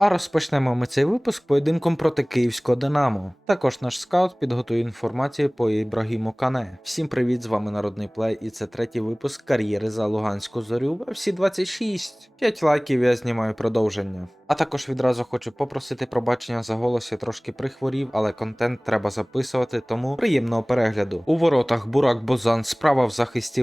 А розпочнемо ми цей випуск поєдинком проти київського Динамо. Також наш скаут підготує інформацію по Ібрагіму Кане. Всім привіт, з вами Народний Плей, і це третій випуск кар'єри за Луганську зорю. Всі 26. 5 лайків я знімаю продовження. А також відразу хочу попросити пробачення за голос, я трошки прихворів, але контент треба записувати, тому приємного перегляду. У воротах Бурак Бозан, справа в захисті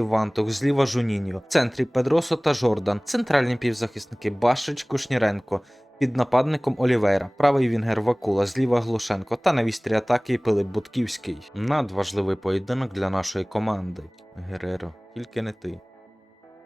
Вантух, зліва Жуніньо, в центрі Педросо та Жордан, центральні півзахисники Башич Кушніренко. Під нападником Олівейра, правий вінгер Вакула, зліва Глушенко та на вістрі атаки Пилип Будківський. Надважливий поєдинок для нашої команди. Гереро, тільки не ти.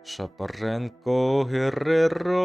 Шапаренко, Гереро.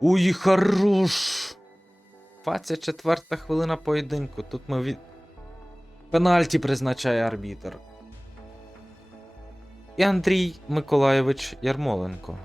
Уй, хорош! 24 хвилина поєдинку. Тут ми від. Пенальті призначає арбітер. І Андрій Миколайович Ярмоленко.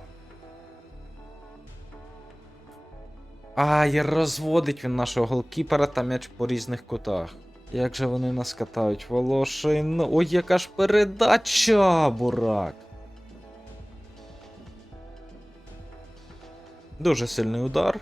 Ай, розводить він нашого голкіпера та м'яч по різних кутах. Як же вони нас катають, Волошин. Ой, яка ж передача, бурак. Дуже сильний удар.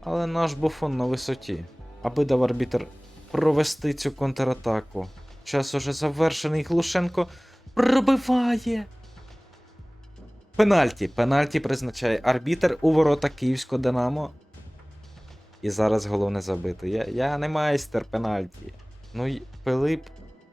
Але наш буфон на висоті. Аби дав арбітер провести цю контратаку. Час уже завершений. Глушенко пробиває. Пенальті. Пенальті призначає арбітер у ворота Київського Динамо. І зараз головне забити. Я, я не майстер пенальті. Ну й Пилип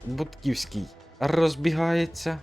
Будківський розбігається.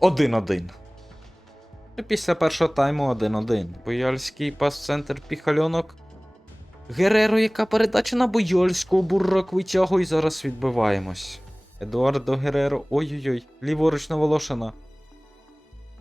1-1. І після першого тайму 1-1. Бояльський пас центр піхальонок. Гереро, яка передача на Бояльського, бурак витягує, зараз відбиваємось. Едуардо Гереро. Ой-ой-ой, ліворуч на Волошина.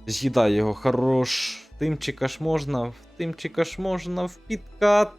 З'їдає його, хорош. Тимчика ж можна, в тимчика ж можна, в підкат.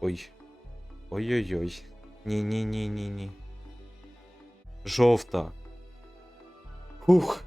Ой. Ой-ой-ой. Ні-ні-ні-ні-ні. Жовта. Хух.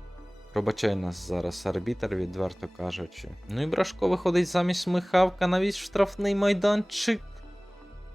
Пробачай нас зараз арбітер, відверто кажучи. Ну і Брашко виходить замість Михавка навіть штрафний майданчик.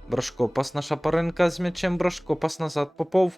Брашко, пас на Шапаренка з м'ячем, Брашко, пас назад, Попов.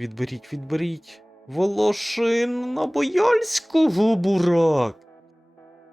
Відберіть, відберіть. Волошин на Бояльського бурак.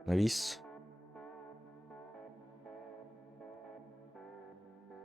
Навіс.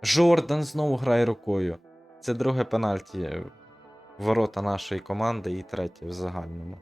Жордан знову грає рукою. Це друге пенальті ворота нашої команди і третє в загальному.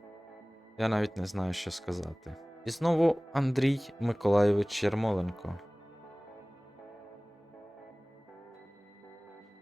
Я навіть не знаю, що сказати. І знову Андрій Миколайович Ярмоленко.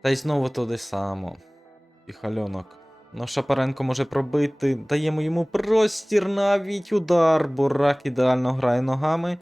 Та й знову туди само. І хальонок. Ну, Шапаренко може пробити. Даємо йому простір навіть удар. Бурак ідеально грає ногами.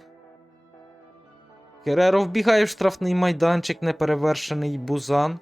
Кереро вбігає в штрафний майданчик, неперевершений Бузан.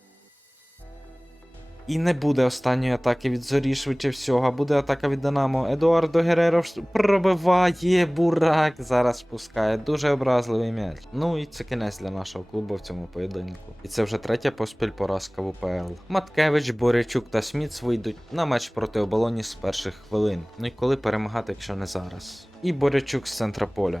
І не буде останньої атаки від зорі швидше всього, буде атака від Динамо. Едуардо Гереро пробиває бурак. Зараз спускає. Дуже образливий м'яч. Ну і це кінець для нашого клубу в цьому поєдинку. І це вже третя поспіль поразка в УПЛ. Маткевич, Борячук та Сміц вийдуть на матч проти оболоні з перших хвилин. Ну і коли перемагати, якщо не зараз. І Борячук з центра поля.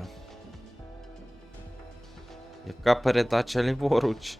Яка передача ліворуч?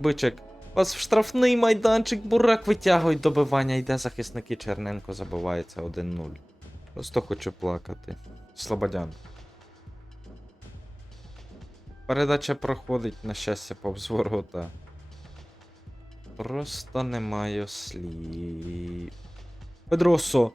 Бичек. Пас в штрафний майданчик, бурак витягує добивання, йде захисники Черненко забивається 1-0. Просто хочу плакати. Слободян. Передача проходить, на щастя, повз ворота. Просто не маю слів. Педросо.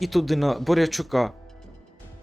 І туди на Борячука.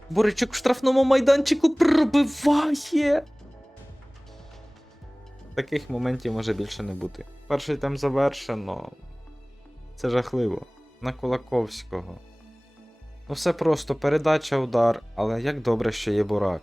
Боричок в штрафному майданчику пробиває. Таких моментів може більше не бути. Перший там завершено. Це жахливо. На Кулаковського. Ну все просто, передача, удар, але як добре, що є Бурак.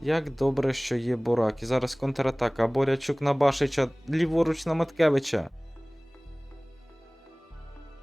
Як добре, що є Бурак. І зараз контратака. Борячук на Башича, ліворуч на Маткевича.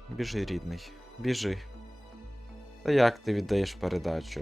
Біжи, рідний. Біжи. Та як ти віддаєш передачу?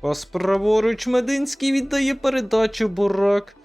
Пас праворуч Мединський віддає передачу, бурак.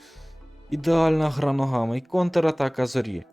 Ідеальна гра ногами і контратака зорі.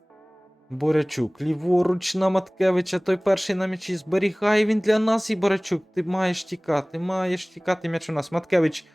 Борячук, ліворуч на Маткевича, той перший на м'ячі зберігає він для нас і Борячук. Ти маєш тікати, маєш тікати м'яч у нас. Маткевич.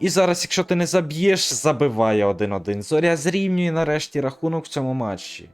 І зараз, якщо ти не заб'єш, забиває 1-1. Зоря зрівнює нарешті рахунок в цьому матчі.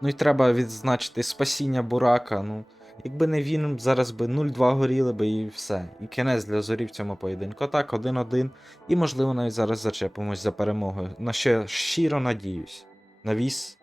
Ну і треба відзначити спасіння Бурака. Ну, якби не він, зараз би 0-2 горіли би і все. І кінець для зорі в цьому поєдинку. Так, 1-1. І можливо навіть зараз зачепимось за перемогою. На що я щиро надіюсь. Навіс.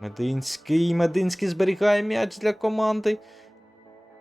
Мединський. Мединський зберігає м'яч для команди.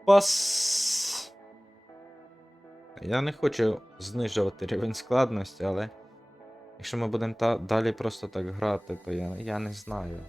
Пас. Я не хочу знижувати рівень складності, але якщо ми будемо та далі просто так грати, то я, я не знаю.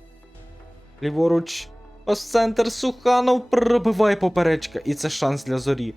Ліворуч. Ось центр Суханов пробиває поперечка. І це шанс для зорі.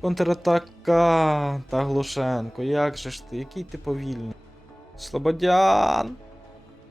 Контратака. Та Глушенко. Як же ж ти? Який ти повільний? Слободян.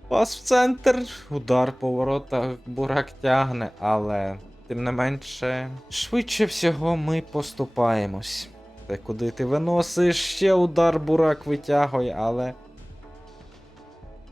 Пас в центр. Удар по воротах. Бурак тягне, але тим не менше. Швидше всього ми поступаємось. Та куди ти виносиш? Ще удар бурак витягує, але.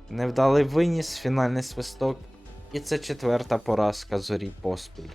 Невдалий виніс, фінальний свисток. І це четверта поразка зорі поспіль.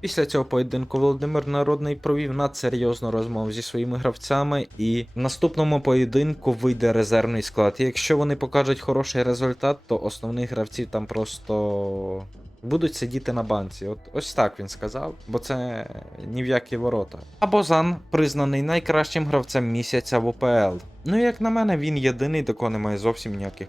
Після цього поєдинку Володимир Народний провів надсерйозну розмову зі своїми гравцями, і в наступному поєдинку вийде резервний склад. І якщо вони покажуть хороший результат, то основних гравців там просто будуть сидіти на банці. От ось так він сказав, бо це ні в які ворота. А Бозан признаний найкращим гравцем місяця в УПЛ. Ну, як на мене, він єдиний, до кого немає зовсім ніяких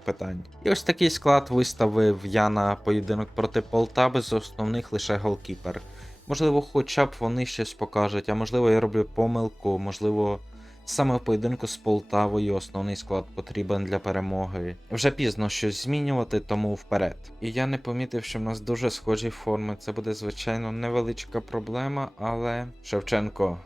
питань. І ось такий склад виставив я на поєдинок проти Полтави з основних лише голкіпер. Можливо, хоча б вони щось покажуть, а можливо, я роблю помилку, можливо, саме в поєдинку з Полтавою основний склад потрібен для перемоги. Вже пізно щось змінювати, тому вперед. І я не помітив, що в нас дуже схожі форми. Це буде, звичайно, невеличка проблема, але Шевченко.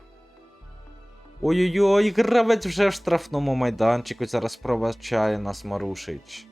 Ой-ой-ой, гравець вже в штрафному майданчику зараз провачає нас Марушич.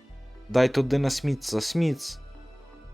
Дай туди на Смітса, Смітс.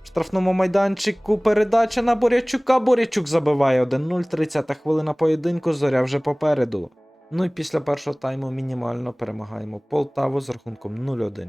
В штрафному майданчику передача на Борячука. Борячук забиває 1-0, 30 хвилина поєдинку, зоря вже попереду. Ну і після першого тайму мінімально перемагаємо Полтаву з рахунком 0-1.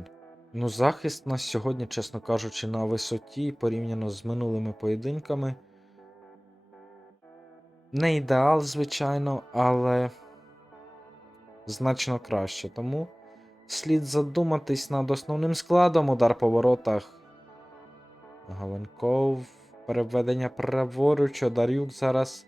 Ну, захист у нас сьогодні, чесно кажучи, на висоті порівняно з минулими поєдинками. Не ідеал, звичайно, але значно краще. Тому слід задуматись над основним складом удар по воротах. Галенков. Переведення праворуч, Одарюк зараз.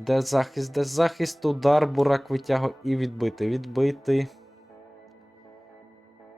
Де захист, де захист, удар, бурак витягує і відбити. Відбити.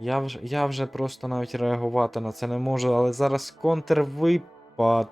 Я вже, я вже просто навіть реагувати на це не можу, але зараз контрвипад.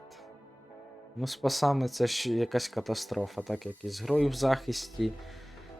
Ну, з пасами це ж якась катастрофа, так як і з грою в захисті.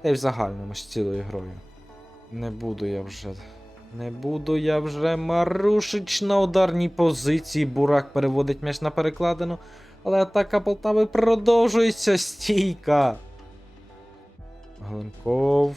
Та й в загальному з цілою грою. Не буду я вже. Не буду я вже Марушич на ударній позиції. Бурак переводить м'яч на перекладину. Але атака Полтави продовжується стійка. Галенков.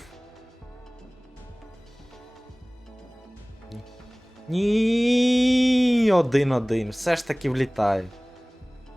Ні. Один-один. Все ж таки влітає.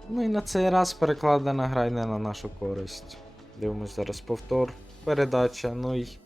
Ну і на цей раз перекладена гра йде на нашу користь. Дивимось зараз повтор. Передача, ну й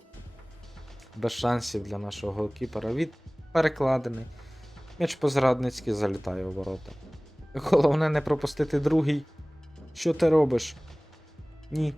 без шансів для нашого голкіпера. Від перекладений. М'яч по-зрадницьки залітає у ворота. Головне не пропустити другий. Що ти робиш? Ні.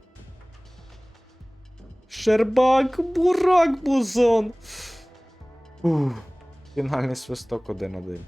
Щербак, бурак, бузон. Ух, фінальний свисток 1-1.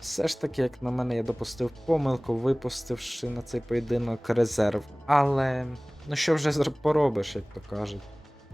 Все ж таки, як на мене, я допустив помилку, випустивши на цей поєдинок резерв. Але, ну що вже поробиш, як то кажуть.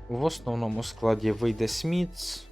В основному складі вийде Сміц,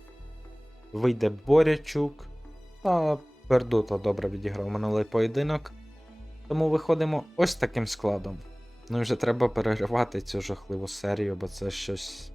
вийде Борячук, та Пердута добре відіграв минулий поєдинок. Тому виходимо ось таким складом. Ну і вже треба переривати цю жахливу серію, бо це щось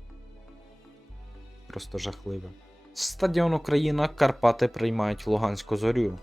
просто жахливе. Стадіон Україна Карпати приймають Луганську зорю.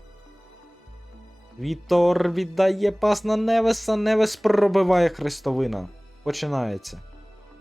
Вітор віддає пас на Невеса. Невес пробиває хрестовина. Починається.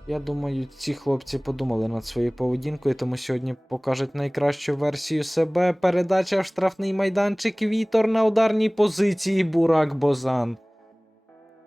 Я думаю, ці хлопці подумали над своєю поведінкою, тому сьогодні покажуть найкращу версію себе. Передача в штрафний майданчик. Вітор на ударній позиції. Бурак Бозан.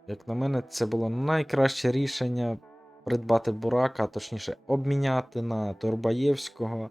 Як на мене, це було найкраще рішення придбати Бурака, а точніше, обміняти на Турбаєвського.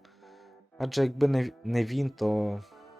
Адже якби не, не він, то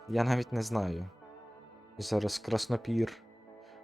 я навіть не знаю. І зараз Краснопір.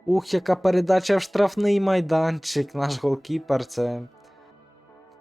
Ух, яка передача в штрафний майданчик. Наш голкіпер це.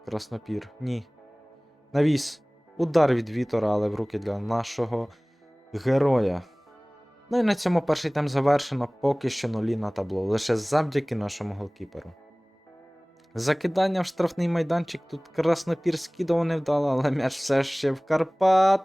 Краснопір. Ні. Навіс. Удар від Вітора, але в руки для нашого героя. Ну і на цьому перший тайм завершено, поки що нулі на табло, лише завдяки нашому голкіперу. Закидання в штрафний майданчик тут краснопір скидав не вдало, але м'яч все ще в Карпат.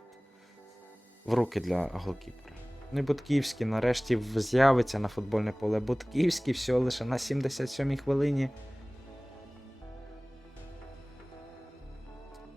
В руки для голкіпера. Ну і Бутківський нарешті з'явиться на футбольне поле. Бутківський всього лише на 77-й хвилині.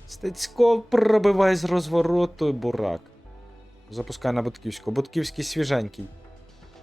Стецько пробиває з розвороту Бурак. Запускає на Бутківського. Бутківський свіженький.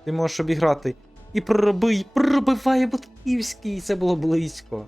Ти можеш обіграти. І пробий, пробиває Бутківський. Це було близько.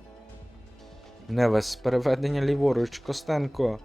Невес, переведення ліворуч, Костенко.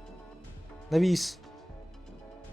Навіс.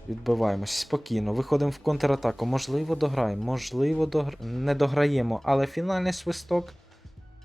Відбиваємось спокійно. Виходимо в контратаку. Можливо, дограємо, можливо, догр... не дограємо, але фінальний свисток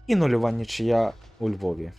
і нульова нічия у Львові.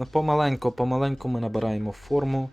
Ну, помаленьку, помаленьку ми набираємо форму.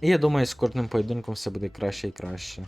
І я думаю, з кожним поєдинком все буде краще і краще.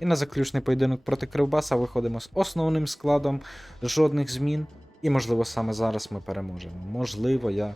І на заключний поєдинок проти Кривбаса виходимо з основним складом, жодних змін. І, можливо, саме зараз ми переможемо. Можливо, я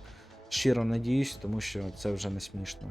щиро надіюсь, тому що це вже не смішно.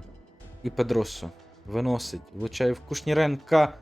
І Педросо виносить, влучає в Кушніренка.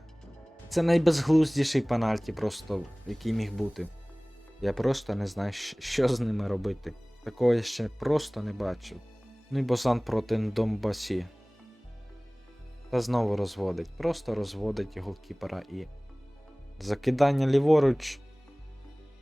Це найбезглуздіший пенальті, просто, який міг бути. Я просто не знаю, що з ними робити. Такого я ще просто не бачив. Ну і Бозан проти Донбасі. Та знову розводить. Просто розводить голкіпера і. Закидання ліворуч.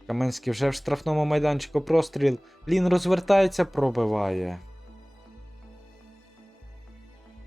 Каменський вже в штрафному майданчику простріл. Лін розвертається, пробиває.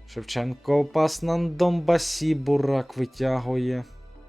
Шевченко пас на Донбасі. Бурак витягує.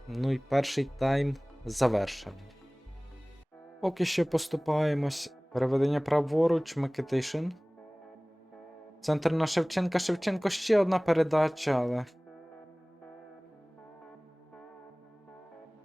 Ну і перший тайм завершений. Поки що поступаємось. Переведення праворуч, Микитишин. Центр на Шевченка. Шевченко ще одна передача, але.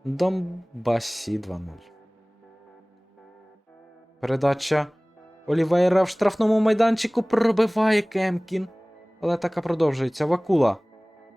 Донбасі 2-0. Передача. Олівейра в штрафному майданчику пробиває Кемкін. Але така продовжується. Вакула.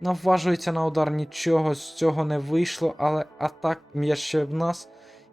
Наважується на удар, нічого з цього не вийшло, але атак м'яч ще в нас.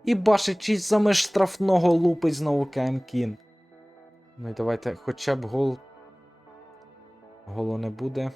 І бачить за меж штрафного лупить знову Кемкін. Ну і давайте хоча б гол. Голу не буде.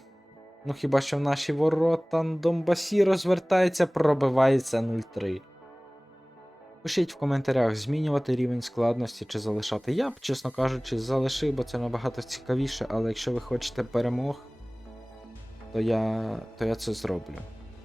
Ну хіба що в наші ворота Донбасі розвертається, пробивається 0-3. Пишіть в коментарях, змінювати рівень складності чи залишати. Я б, чесно кажучи, залишив, бо це набагато цікавіше, але якщо ви хочете перемог, то я, то я це зроблю.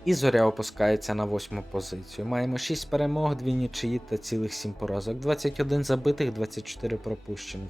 І зоря опускається на восьму позицію. Маємо 6 перемог, 2 нічиї та цілих 7 поразок, 21 забитих, 24 пропущених.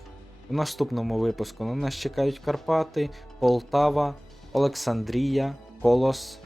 У наступному випуску на нас чекають Карпати, Полтава, Олександрія, Колос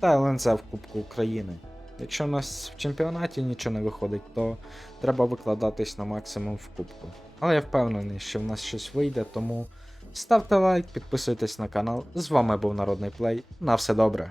та ЛНЗ в Кубку України. Якщо у нас в чемпіонаті нічого не виходить, то треба викладатись на максимум в Кубку. Але я впевнений, що в нас щось вийде, тому ставте лайк, підписуйтесь на канал. З вами був Народний Плей. На все добре.